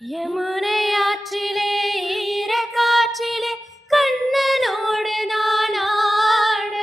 யமுனை ஆற்றிலே ஈர காற்றிலே கண்ணனோடு நான் ஆட.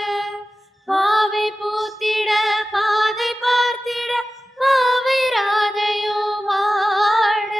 பாவை பூத்திட பாதை பார்த்திட பாவை ராதையோ வாட.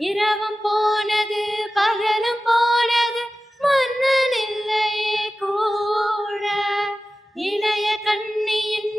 இரவும் போனது பகலும் போனது மன்னன் இல்லையே கூட. இளைய கண்ணியின்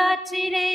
யமுனை ஆற்றிலே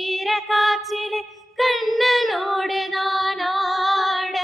ஈர காற்றிலே கண்ணனோடு நான் ஆட.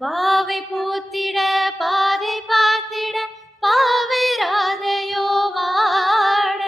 பாவை பூத்திட பாதை பார்த்திட பாவை ராதையோ வாட.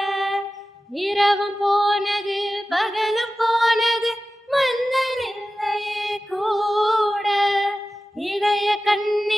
இரவும் போனது பகலும் போனது மன்னன் இல்லையே கூட. இளைய கண்ணி